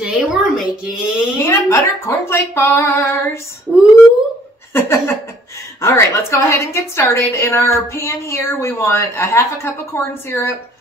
today we're making peanut butter cornflake bars. Woo! All right, let's go ahead and get started. In our pan here, we want a half a cup of corn syrup,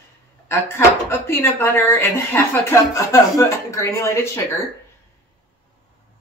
a cup of peanut butter, and half a cup of granulated sugar.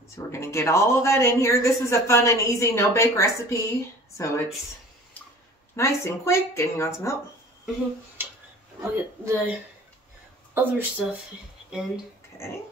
So we're gonna get all of that in here. This is a fun and easy no-bake recipe, so it's nice and quick. And you want some help? Mhm. I'll get the other stuff in. Okay.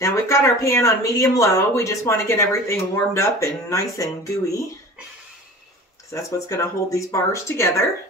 Now we've got our pan on medium low. We just want to get everything warmed up and nice and gooey. That's what's going to hold these bars together.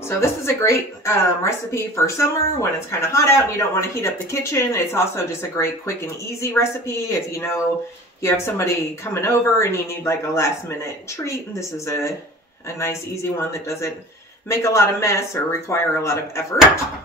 So this is a great um, recipe for summer when it's kind of hot out and you don't want to heat up the kitchen. It's also just a great quick and easy recipe if you know you have somebody coming over and you need like a last minute treat. And this is a, a nice easy one that doesn't make a lot of mess or require a lot of effort. I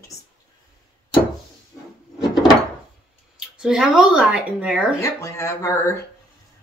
just, So we have all that in there. yep, we have our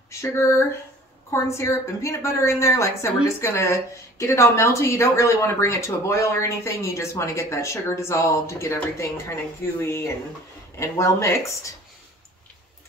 sugar, corn syrup, and peanut butter in there. Like I said, we're just gonna get it all melty. You don't really want to bring it to a boil or anything. You just want to get that sugar dissolved to get everything kind of gooey and, and well mixed.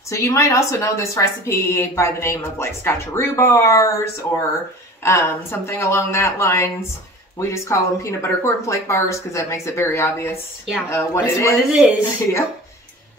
So you might also know this recipe by the name of like scotcheroo bars or um, something along that lines. We just call them peanut butter cornflake bars because that makes it very obvious Yeah, uh, what, it what is. it is. yep.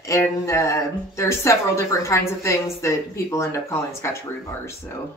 And um there's several different kinds of things that people end up calling scotcheroo bars. So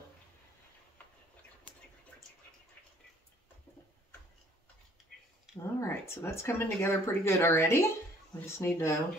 all right, so that's coming together pretty good already. We just need to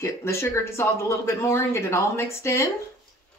get the sugar dissolved a little bit more and get it all mixed in.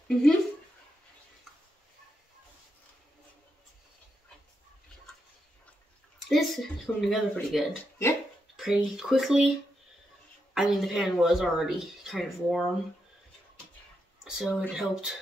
Mm-hmm. This is coming together pretty good. Yeah. Pretty quickly. I mean, the pan was already kind of warm. So it helped.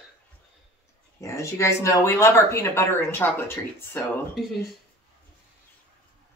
Yeah, as you guys know, we love our peanut butter and chocolate treats, so Mm-hmm.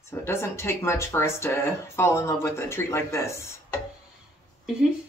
so it doesn't take much for us to fall in love with a treat like this. Mm-hmm.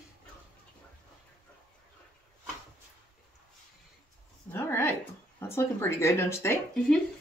All right, that's looking pretty good, don't you think? Mm-hmm.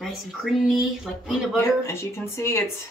Nice and creamy, like peanut butter. As you can see, it's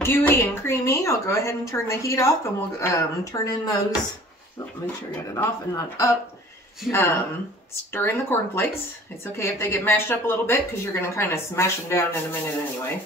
gooey and creamy. I'll go ahead and turn the heat off and we'll um, turn in those, oh, make sure I got it off and not up. Um, stir in the cornflakes. It's okay if they get mashed up a little bit because you're going to kind of smash them down in a minute anyway.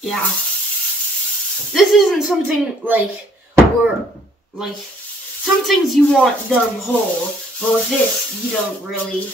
Yeah. This isn't something like or like some things you want done whole, but with this you don't really.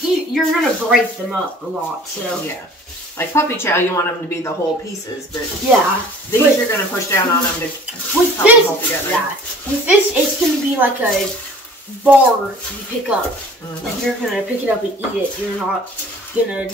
You, you're gonna break them up a lot, so Yeah. Like puppy chow, you want them to be the whole pieces, but yeah. these But you're going to push down on them to with help them this, together. yeah, with this it's gonna be like a bar you pick up. Mm-hmm. Like you're gonna pick it up and eat it. You're not gonna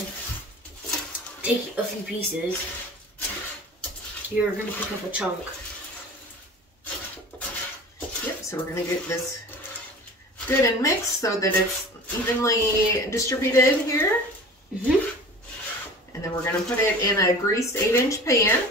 take a few pieces. You're gonna pick up a chunk. Yep, so we're gonna get this good and mixed so that it's evenly distributed here. Mm-hmm. And we're gonna put it in a greased eight inch pan.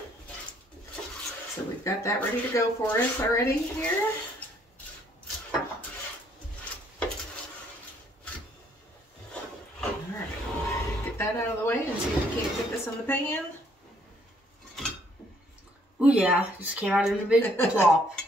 So we've got that ready to go for us already here. All right, get that out of the way and see if we can't get this in the pan. Oh yeah, just came out in a big plop.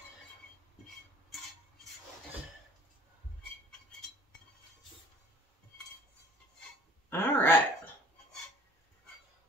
All right.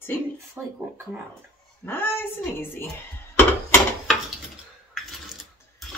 See, The flake won't come out. nice and easy.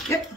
Yep,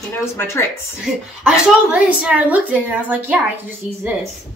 he knows my tricks. I saw this and I looked at it and I was like, yeah, I can just use this.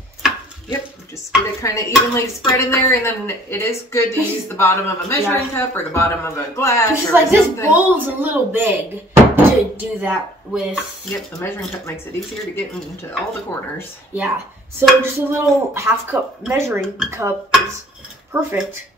Yep, just get it kind of evenly spread in there, and then it is good to use the bottom of a measuring Yeah. cup or the bottom of a glass. It's or like this something. bowl's a little big to do that with. Yep, the measuring cup makes it easier to get into all the corners. Yeah. So just a little half cup measuring cup is perfect.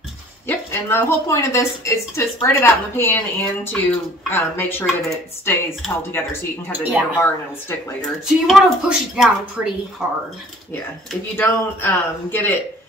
Yep, and the whole point of this is to spread it out in the pan and to uh, make sure that it stays held together so you can cut it into Yeah. a bar and it'll stick later. So you want to push it down pretty hard. Yeah, if you don't um, get it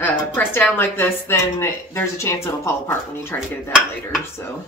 uh, pressed down like this, then there's a chance it'll fall apart when you try to get it down later. So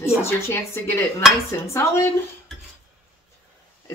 this is your chance to get it nice and solid.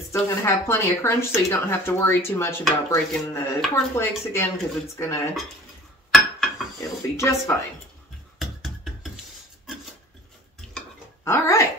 It's still going to have plenty of crunch, so you don't have to worry too much about breaking the cornflakes again because it's going to It'll be just fine. All right.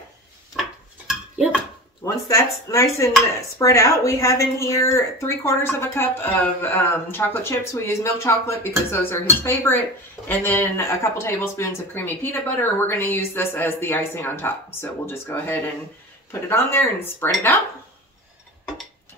Yep. Once that's nice and spread out, we have in here three quarters of a cup of um, chocolate chips. We use milk chocolate because those are his favorite. And then a couple tablespoons of creamy peanut butter. And we're going to use this as the icing on top. So we'll just go ahead and put it on there and spread it out.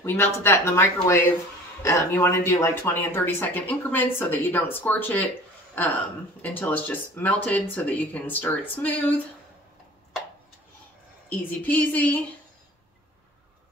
We melted that in the microwave. Um, you want to do like 20 and 30 second increments so that you don't scorch it um, until it's just melted so that you can stir it smooth. Easy peasy.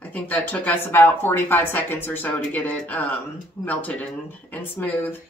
I think that took us about 45 seconds or so to get it um, melted and, and smooth.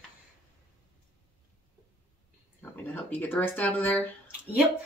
You want me to help you get the rest out of there? Yep.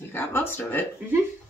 You got most of it. Mhm.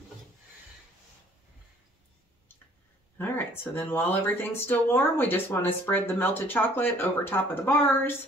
All right, so then while everything's still warm, we just want to spread the melted chocolate over top of the bars.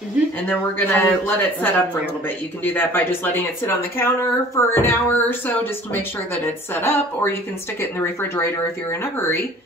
Mhm. And then we're gonna let it set up for a little bit. You can do that by just letting it sit on the counter for an hour or so just to make sure that it's set up, or you can stick it in the refrigerator if you're in a hurry,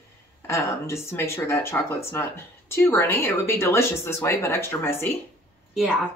um, just to make sure that chocolate's not too runny. It would be delicious this way, but extra messy. Yeah.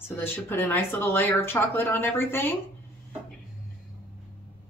So this should put a nice little layer of chocolate on everything.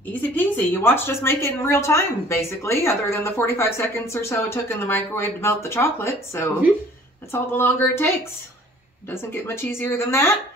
Easy peasy. You watched us make it in real time, basically, other than the 45 seconds or so it took in the microwave to melt the chocolate. So that's all the longer it takes. It doesn't get much easier than that.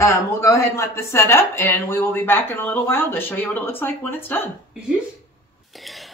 Um, we'll go ahead and let this set up and we will be back in a little while to show you what it looks like when it's done.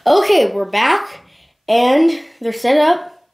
Okay, we're back and they're set up.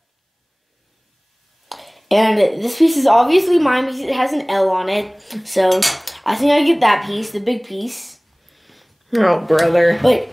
And this piece is obviously mine because it has an L on it. So I think I get that piece, the big piece. Oh, brother. But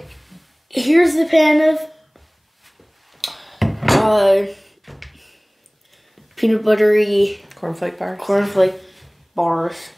here's the pan of uh, peanut buttery Cornflake bar. cornflake bars.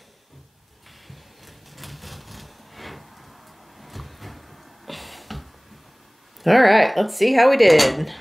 All right, let's see how we did.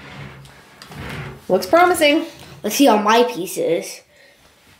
Looks promising. Let's see how my piece is.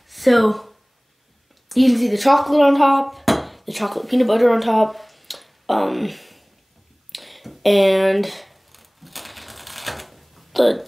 So you can see the chocolate on top, the chocolate peanut butter on top, um, and the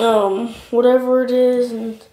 um whatever it is, and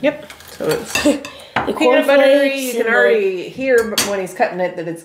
Yep. So it's the peanut buttery. You can and the- already hear when he's cutting it that it's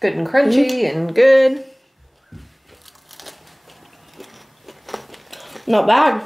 good and crunchy and good. not bad.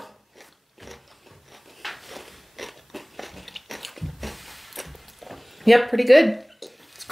Yep, pretty good.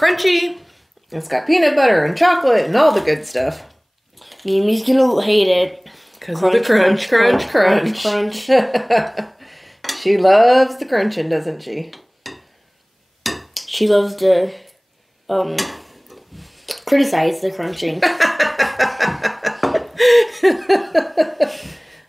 Crunchy. It's got peanut butter and chocolate and all the good stuff. Mimi's gonna hate it. Because of the crunch, crunch, crunch. crunch, crunch. She loves the crunching, doesn't she? She loves to um criticize the crunching.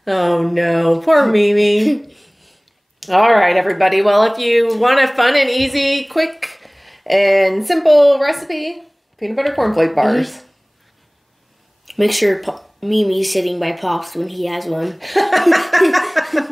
Oh no, poor Mimi. All right, everybody. Well, if you want a fun and easy, quick and simple recipe, peanut butter cornflake bars. Mm-hmm. Make sure Mimi's sitting by Pops when he has one.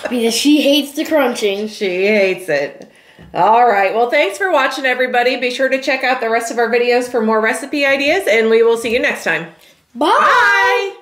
because she hates the crunching. She hates it. All right. Well, thanks for watching, everybody. Be sure to check out the rest of our videos for more recipe ideas, and we will see you next time. Bye! Bye.